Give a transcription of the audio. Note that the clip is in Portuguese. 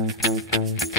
Música